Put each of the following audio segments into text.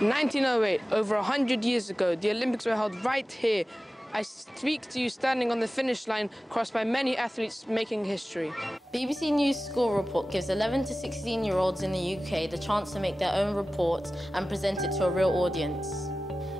1908, over 100 years ago, the Olympics were held right here. I speak to you standing on the finish line, crossed by many athletes making history. BBC News School Report gives 11 to 16 year olds in the UK the chance to make their own report and present it to a real audience.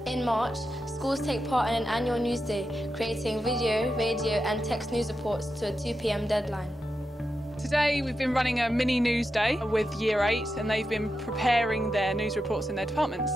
In March, schools take part in an annual news day, creating video, radio and text news reports to a 2pm deadline. Today we've been running a mini news day with Year 8 and they've been preparing their news reports in their departments.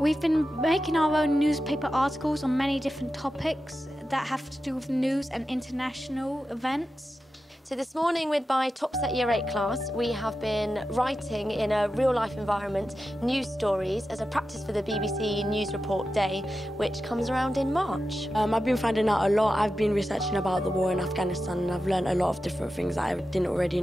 We've been making our own newspaper articles on many different topics that have to do with news and international events. So this morning with my top set year 8 class we have been writing in a real life environment news stories as a practice for the BBC News Report Day which comes around in March. Um, I've been finding out a lot. I've been researching about the war in Afghanistan and I've learned a lot of different things that I didn't already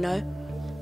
know.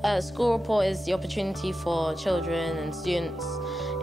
A school report is the opportunity for children and students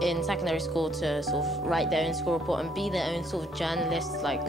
in secondary school to sort of write their own school report and be their own sort of journalists, like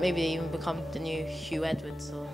maybe they even become the new Huw Edwards or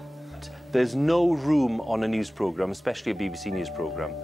there's no room on a news programme, especially a BBC News programme,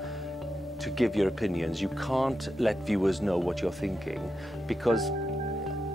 to give your opinions. You can't let viewers know what you're thinking because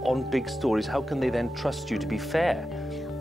on big stories, how can they then trust you to be fair?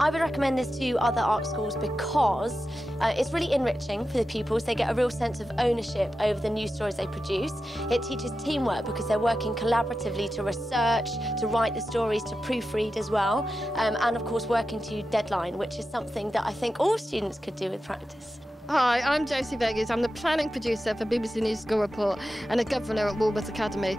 I would recommend this to other ARK schools because uh, it's really enriching for the pupils. They get a real sense of ownership over the new stories they produce. It teaches teamwork because they're working collaboratively to research, to write the stories, to proofread as well, um, and of course working to deadline, which is something that I think all students could do with practice. Hi, I'm Josie Verghese. I'm the planning producer for BBC News School Report and a governor at Walworth Academy.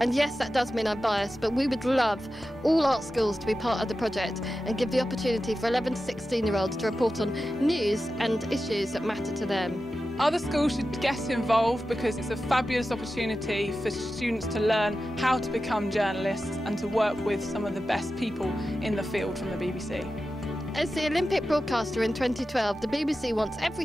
And yes, that does mean I'm biased, but we would love all ARK schools to be part of the project and give the opportunity for 11 to 16 year olds to report on news and issues that matter to them. Other schools should get involved because it's a fabulous opportunity for students to learn how to become journalists and to work with some of the best people in the field from the BBC. As the Olympic broadcaster in 2012, the BBC wants every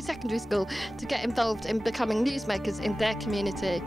secondary school to get involved in becoming newsmakers in their community.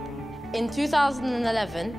In 2011,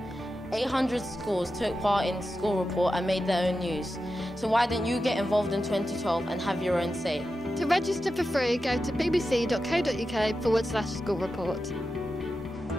800 schools took part in School Report and made their own news. So why don't you get involved in 2012 and have your own say? To register for free, go to bbc.co.uk forward slash school report.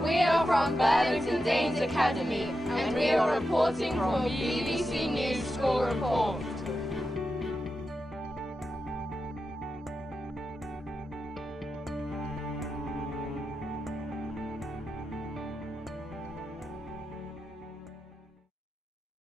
We are from Burlington Danes Academy and we are reporting for BBC News.